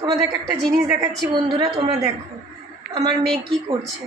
তোমাদেরকে একটা জিনিস দেখাচ্ছি বন্ধুরা তোমরা দেখো। আমার মেয়ে কি করছে?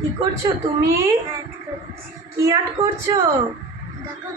কি করছ তুমি? কি আর্ট করছ? দেখো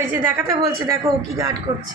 এই যে দেখাতে বলছে দেখো কি আর্ট করছে।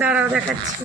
দাঁড়াও দেখাচ্ছি।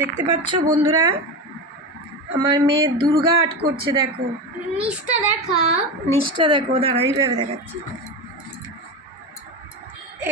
দেখতে পাচ্ছ বন্ধুরা? আমার মেয়ে দুর্গা আর্ট করছে দেখো। নিচটা দেখাও। নিচটা দেখো দাঁড়া এইভাবে দেখাচ্ছি।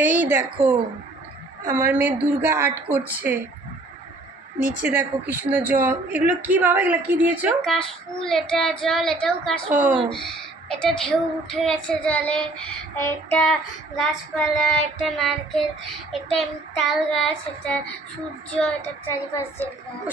এই দেখো আমার মেয়ে দুর্গা আর্ট করছে। নিচে দেখো কি সুন্দর জল। এগুলো কি বাবা এগুলো কি দিয়েছ? কাশফুল এটা জল এটাও কাশফুল। এটা ঢেউ উঠে গেছে জলে। এটা গাছপালা এটা নারকেল এটা তাল গাছ এটা সূর্য এটা চারিপাশ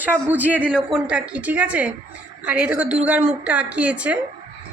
সব বুঝিয়ে দিল কোনটা কি ঠিক আছে? আর এই দেখো দুর্গার মুখটা আঁকিয়েছে।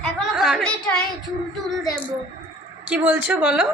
এখনও কমপ্লিট হয়নি চুল টুল দেবো। কি বলছো বলো?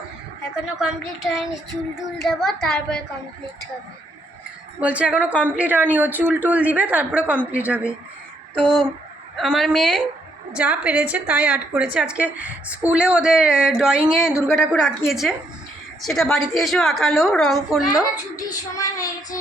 এখনও কমপ্লিট হয়নি চুল টুল দেবো তারপরে কমপ্লিট হবে। বলছে এখনও কমপ্লিট হয়নি ও চুল টুল দিবে তারপরে কমপ্লিট হবে। তো আমার মেয়ে যা পেরেছে তাই আর্ট করেছে। আজকে স্কুলে ওদের ড্রয়িংয়ে দুর্গা ঠাকুর আঁকিয়েছে। সেটা বাড়িতে এসেও আঁকালো রং করল। ছুটির সময় হয়ে গেছে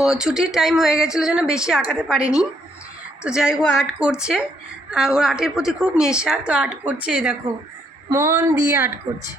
ও ছুটির টাইম হয়ে গেছিল যেন বেশি আঁকাতে পারেনি। তো যাই হোক আর্ট করছে। আর ওর আর্টের প্রতি খুব নেশা তো আর্ট করছে দেখো মন দিয়ে আর্ট করছে।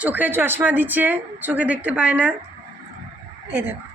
চোখে চশমা দিচ্ছে, চোখে দেখতে পায় না। এই দেখো।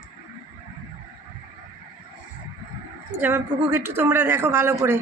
জামা পুকুকে একটু তোমরা দেখো ভালো করে।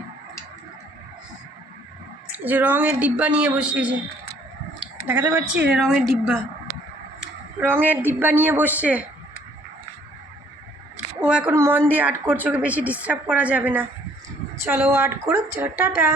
যে রঙের ডিব্বা নিয়ে বসিয়েছে। দেখাতে এই রঙের ডিব্বা। রঙের ডিব্বা নিয়ে বসছে। ও এখন মন দিয়ে আর্ট করছে, ওকে বেশি ডিস্টার্ব করা যাবে না। চলো আর্ট করুক, চলো, টাটা।